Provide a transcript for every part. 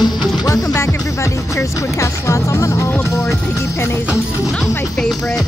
Welcome back everybody, Khira's Quick Kash Slots. I'm on all aboard Piggy Pennies, not my favorite,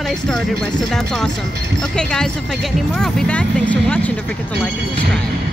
what I started with, so that's awesome. Okay, guys, if I get any more, I'll be back. Thanks for watching. Don't forget to like and subscribe.